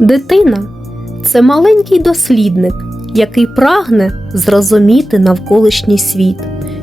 Дитина це маленький дослідник, який прагне зрозуміти навколишній світ,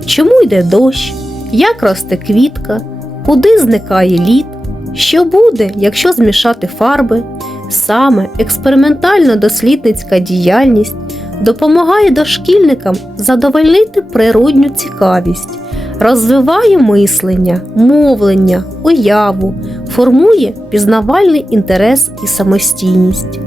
чому йде дощ, як росте квітка, куди зникає лід, що буде, якщо змішати фарби. Саме експериментально дослідницька діяльність допомагає дошкільникам задовольнити природню цікавість, розвиває мислення, мовлення, уяву, формує пізнавальний інтерес і самостійність.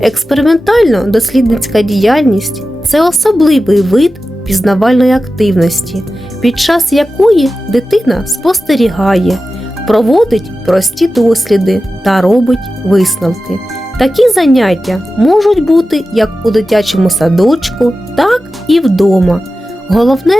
Експериментально дослідницька діяльність це особливий вид пізнавальної активності, під час якої дитина спостерігає, проводить прості досліди та робить висновки. Такі заняття можуть бути як у дитячому садочку, так і вдома. Головне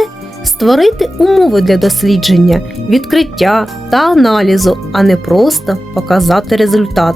створити умови для дослідження, відкриття та аналізу, а не просто показати результат.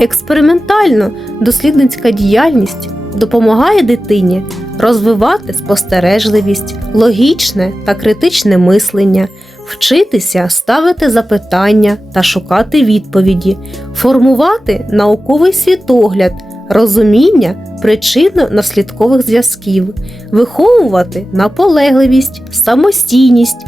Експериментально дослідницька діяльність допомагає дитині розвивати спостережливість, логічне та критичне мислення, вчитися ставити запитання та шукати відповіді, формувати науковий світогляд, розуміння причинно-наслідкових зв'язків, виховувати наполегливість, самостійність,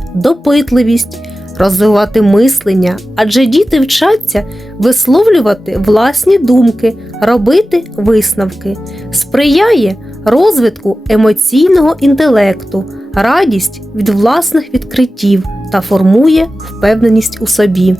допитливість, розвивати мислення, адже діти вчаться висловлювати власні думки, робити висновки, сприяє розвитку емоційного інтелекту, радість від власних відкриттів та формує впевненість у собі.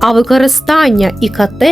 А використання ІКТ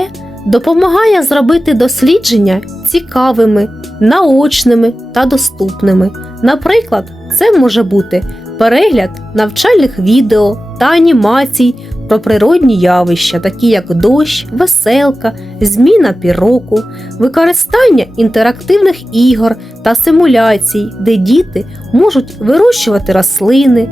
допомагає зробити дослідження цікавими, наочними та доступними. Наприклад, це може бути перегляд навчальних відео та анімацій про природні явища, такі як дощ, веселка, зміна піроку, використання інтерактивних ігор та симуляцій, де діти можуть вирощувати рослини,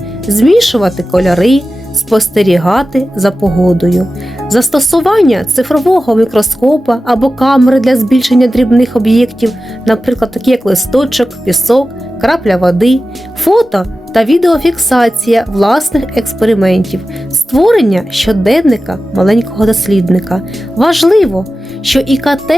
змішувати кольори, спостерігати за погодою. Застосування цифрового мікроскопа або камери для збільшення дрібних об'єктів, наприклад, такі як листочок, пісок, крапля води, фото та відеофіксація власних експериментів, створення щоденника маленького дослідника. Важливо, що ІКТ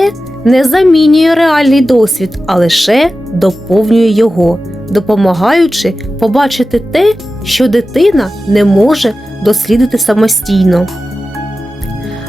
не замінює реальний досвід, а лише доповнює його, допомагаючи побачити те, що дитина не може дослідити самостійно.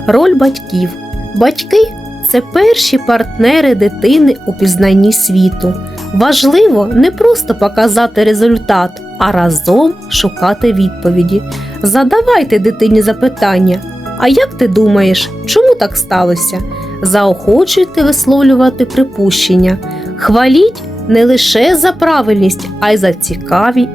Роль батьків. Батьки це перші партнери дитини у пізнанні світу. Важливо не просто показати результат, а разом шукати відповіді. Задавайте дитині запитання. А як ти думаєш, чому так сталося? Заохочуйте висловлювати припущення. Хваліть не лише за правильність, а й за цікаві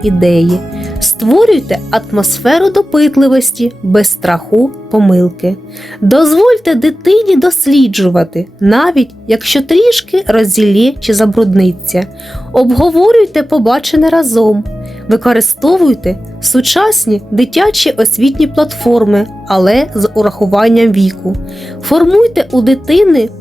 ідеї. Створюйте атмосферу допитливості без страху помилки. Дозвольте дитині досліджувати, навіть якщо трішки розділє чи забрудниться. Обговорюйте побачене разом. Використовуйте сучасні дитячі освітні платформи, але з урахуванням віку. Формуйте у дитини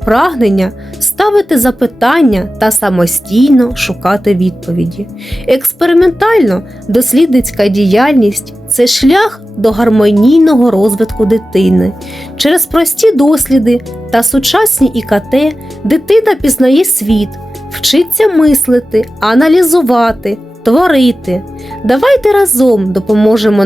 прагнення ставити запитання та самостійно шукати відповіді. Експериментально дослідницька діяльність це шлях до гармонійного розвитку дитини. Через прості досліди та сучасні ІКТ дитина пізнає світ, вчиться мислити, аналізувати. Творити. Давайте разом допоможемо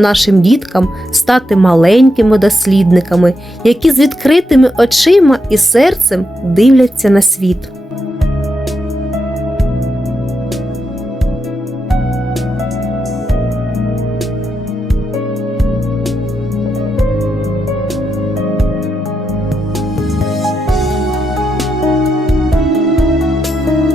нашим діткам стати маленькими дослідниками, які з відкритими очима і серцем дивляться на світ.